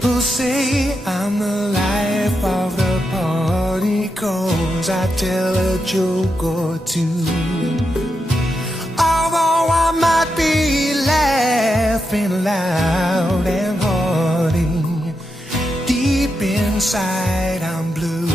People say I'm the life of the party Cause I tell a joke or two. Although I might be laughing loud and hearty Deep inside I'm blue.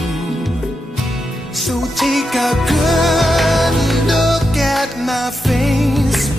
So take a good look at my face.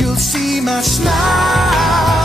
You'll see my smile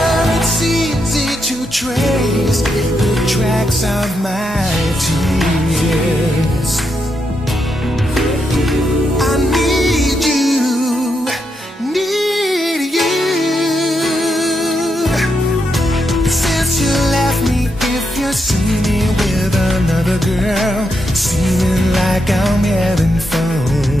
see me with another girl, seeming like I'm having fun.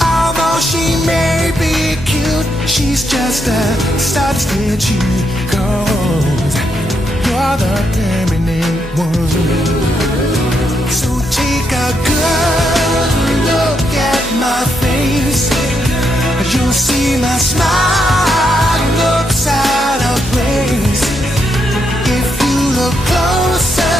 Although she may be cute, she's just a stop stitch you cause you're the permanent one.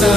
People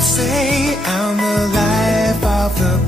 say I'm the life of the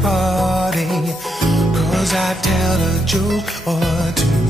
I tell a joke or two.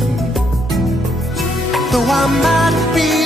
Though I might be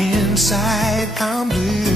Inside, I'm blue.